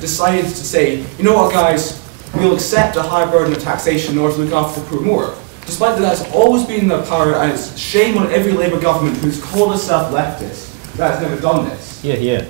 decided to say, you know what, guys, we'll accept a high burden of taxation in order to look after the poor more. Despite that that's always been the power, and it's shame on every Labour government who's called itself leftist that has never done this. Yeah, yeah.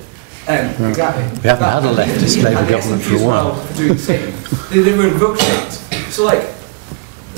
Um, exactly. We haven't had a leftist Labour government for a while. for doing the same. They, they were invoked it. So like,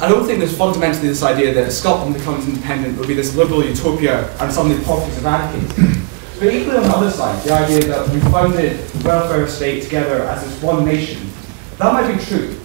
I don't think there's fundamentally this idea that if Scotland becomes independent, will be this liberal utopia and suddenly poverty is eradicated. But equally on the other side, the idea that we founded the welfare state together as this one nation, that might be true.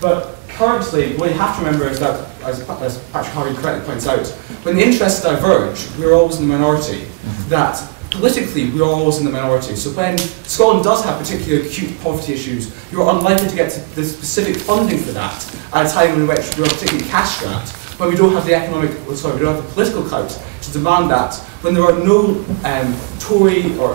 But currently, what you have to remember is that, as, as Patrick Harvie correctly points out, when the interests diverge, we're always in the minority. Mm-hmm. That politically, we're always in the minority. So when Scotland does have particularly acute poverty issues, you're unlikely to get to the specific funding for that at a time in which we're particularly cash strapped, but we don't have the economic, sorry, we don't have the political clout to demand that when there are no um, Tory or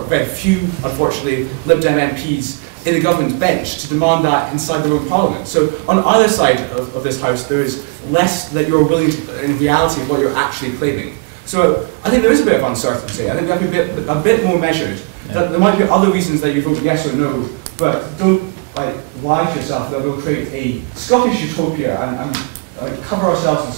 very few, unfortunately, Lib Dem MPs in the government bench to demand that inside their own parliament. So on either side of, of this house, there is less that you're willing to, in reality, what you're actually claiming. So I think there is a bit of uncertainty. I think we have to be a bit, a bit more measured. That there might be other reasons that you vote yes or no, but don't like lie to yourself that we'll create a Scottish utopia and, and uh, cover ourselves in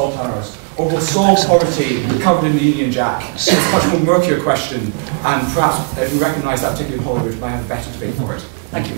saltires, or we'll solve poverty covered in the Union Jack. It's a much more murkier question, and perhaps if we recognise that particular Hollywood, we might have a better debate for it. Thank you.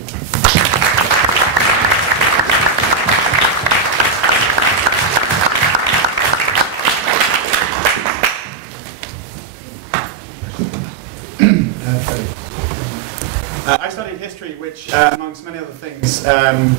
Uh, I studied history, which, uh, amongst many other things, um,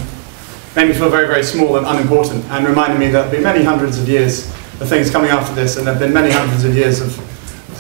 made me feel very, very small and unimportant, and reminded me that there have been many hundreds of years of things coming after this, and there have been many hundreds of years of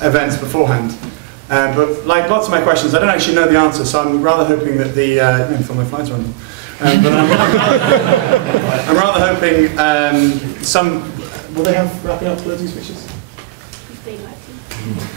events beforehand. Uh, but like lots of my questions, I don't actually know the answer, so I'm rather hoping that the. Uh, yeah, for my flights are on. Um, but I'm, I'm rather hoping um, some. Will they have wrapping up closing speeches?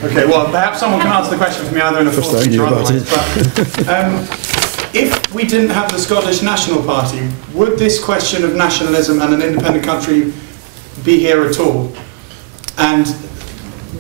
Okay, well, perhaps someone can answer the question for me either in a full First I speech knew or about otherwise. But, um, if we didn't have the Scottish National Party, would this question of nationalism and an independent country be here at all? And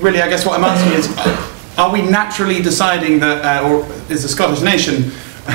really, I guess what I'm asking is, are we naturally deciding that, uh, or is the Scottish nation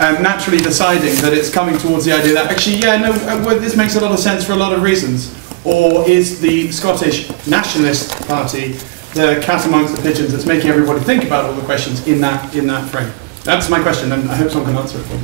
um, naturally deciding that it's coming towards the idea that actually, yeah, no, uh, well, this makes a lot of sense for a lot of reasons? Or is the Scottish Nationalist Party the cat amongst the pigeons that's making everybody think about all the questions in that, in that frame? That's my question, and I hope someone can answer it for me.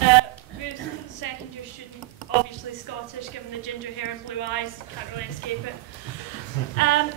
Uh, second year student, obviously Scottish, given the ginger hair and blue eyes, can't really escape it. Um,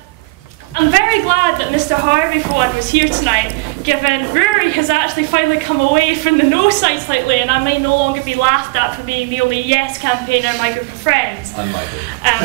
I'm very glad that Mr. Harvie, for was here tonight, given Rory has actually finally come away from the no side slightly, and I may no longer be laughed at for being the only yes campaigner in my group of friends. Unlikely. Um,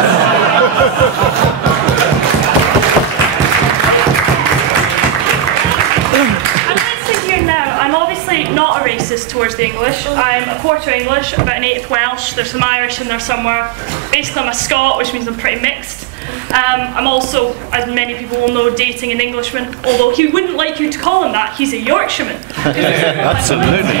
I'm sitting here now. I'm obviously not a racist towards the English. I'm a quarter English, about an eighth Welsh. There's some Irish in there somewhere. Basically, I'm a Scot, which means I'm pretty mixed. Um, I'm also, as many people will know, dating an Englishman, although he wouldn't like you to call him that. He's a Yorkshireman. Absolutely.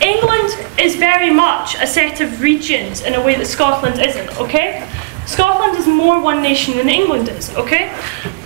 England is very much a set of regions in a way that Scotland isn't, okay? Scotland is more one nation than England is, okay?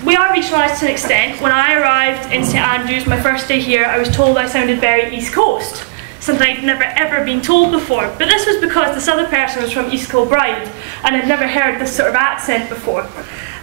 We are regionalised to an extent. When I arrived in St Andrews, my first day here, I was told I sounded very East Coast, something I'd never ever been told before. But this was because this other person was from East Kilbride and had never heard this sort of accent before.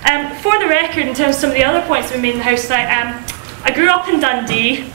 Um, for the record, in terms of some of the other points we made in the house tonight, um, I grew up in Dundee.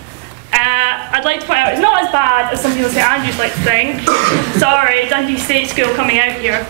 Uh, I'd like to point out it's not as bad as some people say Andrews like to think. Sorry, Dundee State School coming out here.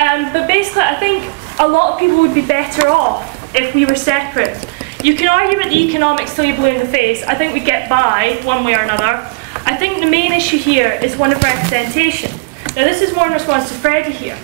Um, but basically, I think a lot of people would be better off if we were separate. You can argue about the economics till you're blue in the face. I think we get by one way or another. I think the main issue here is one of representation. Now, this is more in response to Freddie here.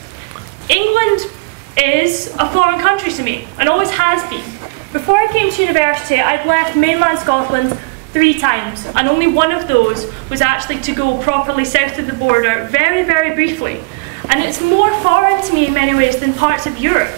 England is a foreign country to me, and always has been. Before I came to university, I'd left mainland Scotland three times, and only one of those was actually to go properly south of the border, very, very briefly. And it's more foreign to me in many ways than parts of Europe.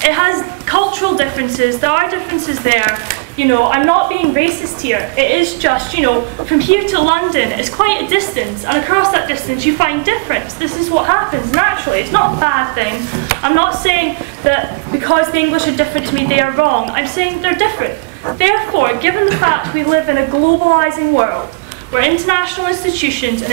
It has cultural differences, there are differences there. You know, I'm not being racist here. It is just, you know, from here to London is quite a distance, and across that distance you find difference. This is what happens naturally. It's not a bad thing. I'm not saying that because the English are different to me, they are wrong. I'm saying they're different. Therefore, given the fact we live in a globalising world, where international institutions and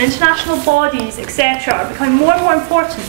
international bodies, etc., are becoming more and more important,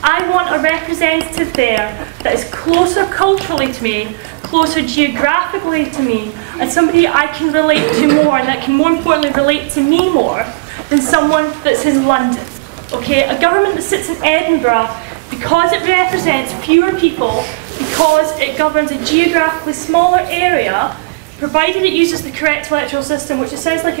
I want a representative there that is closer culturally to me, closer geographically to me, and somebody I can relate to more and that can more importantly relate to me more than someone that's in London. Okay, a government that sits in Edinburgh, because it represents fewer people, because it governs a geographically smaller area, provided it uses the correct electoral system, which it sounds like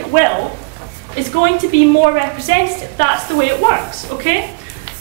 it will, is going to be more representative. That's the way it works, okay?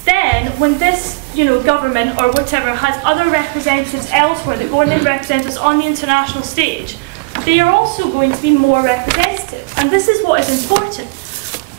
Then, when this, you know, government or whatever has other representatives elsewhere that go and represent us on the international stage, they are also going to be more representative. And this is what is important.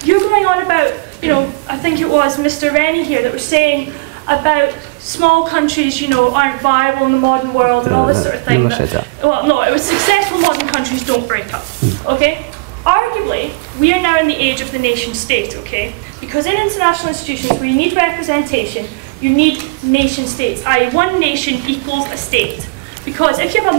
You're going on about, you know, I think it was Mr. Rennie here that was saying about small countries, you know, aren't viable in the modern world and all this sort of thing. That. Well, no, it was successful modern countries don't break up. Hmm. Okay? Arguably, we are now in the age of the nation state, okay? Because in international institutions where you need representation, you need nation states, i.e., one nation equals a state. Because if you have a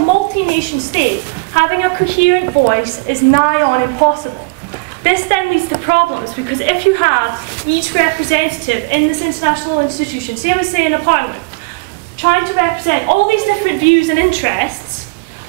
multi nation state, having a coherent voice is nigh on impossible. This then leads to problems because if you have each representative in this international institution, say I was saying a parliament, trying to represent all these different views and interests,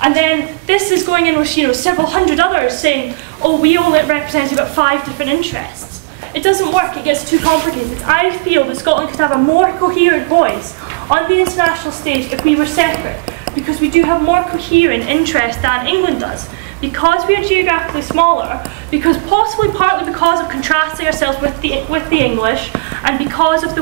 and then this is going in with you know several hundred others saying, oh, we only represent about five different interests. It doesn't work, it gets too complicated. I feel that Scotland could have a more coherent voice on the international stage if we were separate, because we do have more coherent interest than England does. Because we are geographically smaller, because possibly partly because of contrasting ourselves with the, with the English, and because of the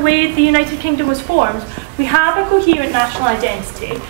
way the United Kingdom was formed, we have a coherent national identity.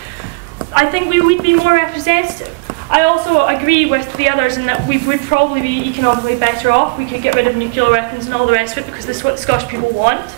I think we would be more representative. I also agree with the others in that we would probably be economically better off. We could get rid of nuclear weapons and all the rest of it because this is what the Scottish people want.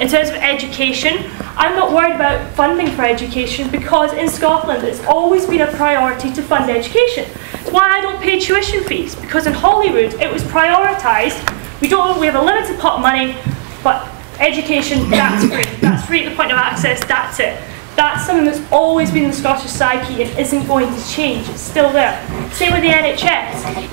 In terms of education, I'm not worried about funding for education because in Scotland it's always been a priority to fund education. It's why I don't pay tuition fees because in Holyrood it was prioritised. We don't we have a limited pot of money, but education that's free. That's free at the point of access. That's it. That's something that's always been in the Scottish psyche and isn't going to change. It's still there. Same with the NHS.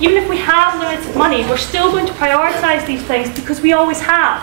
Even if we have limited money, we're still going to prioritise these things because we always have.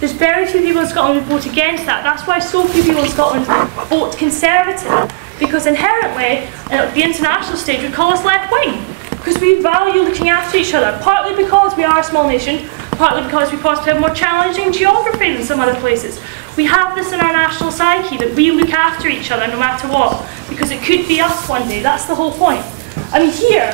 There's very few people in Scotland who vote against that. That's why so few people in Scotland vote Conservative. Because inherently, at the international stage, we call us left wing. Because we value looking after each other. Partly because we are a small nation, partly because we possibly have more challenging geography than some other places. We have this in our national psyche that we look after each other no matter what, because it could be us one day. That's the whole point. I mean, here,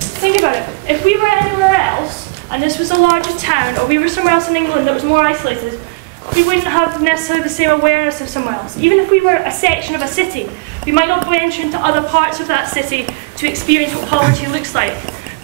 think about it. If we were anywhere else, and this was a larger town, or we were somewhere else in England that was more isolated, we wouldn't have necessarily the same awareness of somewhere else. Even if we were a section of a city, we might not venture into other parts of that city to experience what poverty looks like.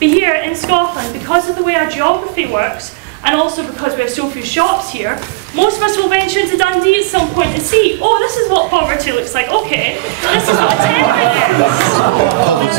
But here in Scotland, because of the way our geography works, and also because we have so few shops here, most of us will venture into Dundee at some point and see, oh, this is what poverty looks like. Okay, this is what temperate is.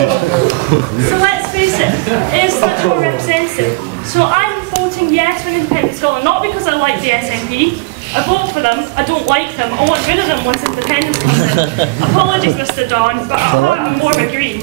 so let's face it, it is much more representative. So I'm voting yes for an independent Scotland, not because I like the SNP. I vote for them, I don't like them, I want rid of them once independence comes in. Apologies, Mr. Don, but I'm more of a green.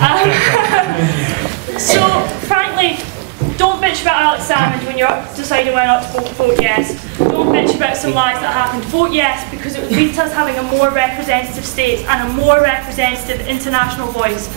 Um, so, frankly, about Alex Salmond when you're deciding whether or not to vote, yes. Don't bitch about some lies that happened. Vote yes because it would lead to us having a more representative state and a more representative international voice.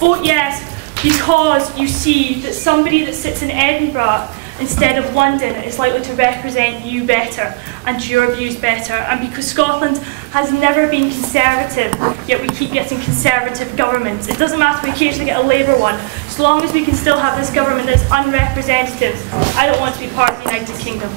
Vote yes because you see that somebody that sits in Edinburgh instead of London is likely to represent you better and your views better. And because Scotland has never been conservative, yet we keep getting conservative governments. It doesn't matter we occasionally get a Labour one, as long as we can still have this government that's unrepresentative. I don't want to be part of the United Kingdom.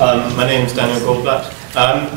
Um, my name is Daniel Goldblatt. Um,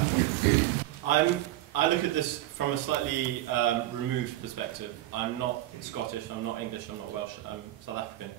I'm, I look at this from a slightly um, removed perspective. I'm not Scottish, I'm not English, I'm not Welsh, I'm South African.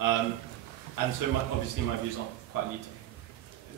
Um, and so my, obviously my views aren't quite neat.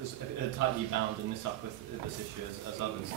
uh, tightly bound and this up with this issue as, as others.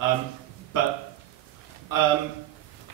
Um, but um,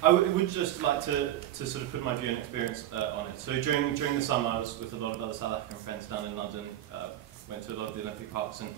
I would just like to, to sort of put my view and experience uh, on it. So during, during the summer, I was with a lot of other South African friends down in London, uh, went to a lot of the Olympic parks and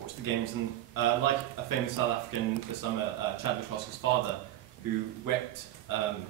watched the games. And uh, like a famous South African this summer, uh, Chad le Clos's father, who wept um,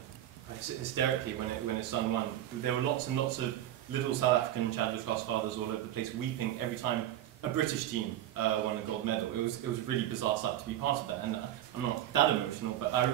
hysterically when, it, when his son won. There were lots and lots of little South African Chad le Clos fathers all over the place weeping every time a British team uh, won a gold medal. It was, it was really bizarre sight to be part of that. And uh, I'm not that emotional, but I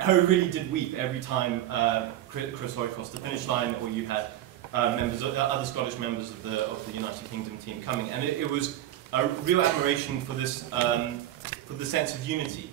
I really did weep every time uh, Chris Hoy crossed the finish line, or you had uh, members, of, uh, other Scottish members of the of the United Kingdom team coming, and it, it was a real admiration for this um, for the sense of unity.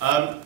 Um,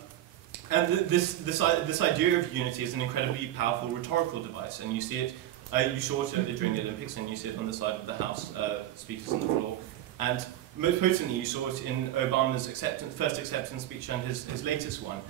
and th this this this idea of unity is an incredibly powerful rhetorical device, and you see it. Uh, you saw it during the Olympics, and you see it on the side of the House, uh, speakers on the floor, and most potently you saw it in Obama's acceptance, first acceptance speech and his, his latest one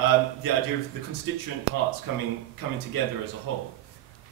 um, the idea of the constituent parts coming, coming together as a whole.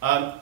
Um,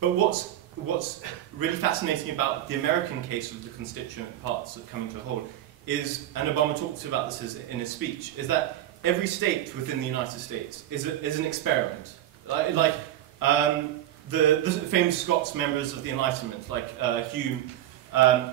but what's, what's really fascinating about the American case of the constituent parts coming to a whole is, and Obama talks about this in his speech, is that every state within the United States is, a, is an experiment. Like, um, the, the, famous Scots members of the Enlightenment, like uh, Hume, um,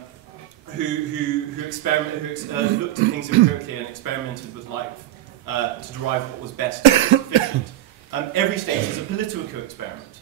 who, who, who, experiment, who uh, looked at things empirically and experimented with life uh, to derive what was best and efficient. Um, every state is a political experiment.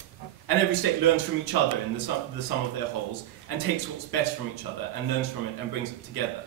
And every state learns from each other in the sum, the sum of their wholes and takes what's best from each other and learns from it and brings it together.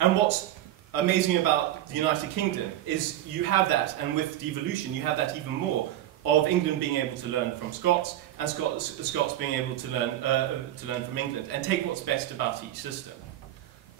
And what's amazing about the United Kingdom is you have that, and with devolution, you have that even more, of England being able to learn from Scots and Scots, Scots being able to learn, uh, to learn from England and take what's best about each system.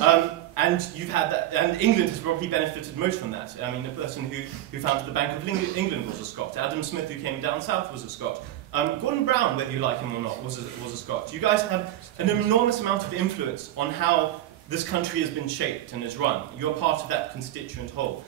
Um, and you've had that, and England has probably benefited most from that. I mean, the person who, who founded the Bank of England was a Scot. Adam Smith, who came down south, was a Scot. Um, Gordon Brown, whether you like him or not, was a, was a Scot. You guys have an enormous amount of influence on how this country has been shaped and is run. You're part of that constituent whole.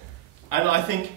And I think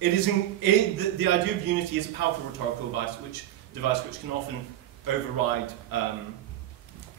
it is in, it, the, the, idea of unity is a powerful rhetorical device which, device which can often override, um,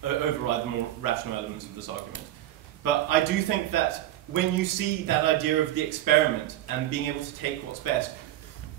override the more rational elements of this argument. But I do think that when you see that idea of the experiment and being able to take what's best,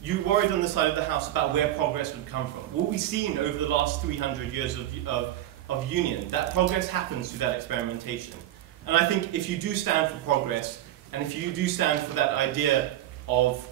you worried on the side of the house about where progress would come from. What we've seen over the last 300 years of, of, of union, that progress happens through that experimentation. And I think if you do stand for progress, and if you do stand for that idea of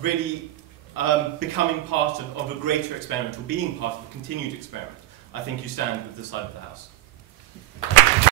really um, becoming part of, of a greater experiment or being part of a continued experiment, I think you stand with the side of the house.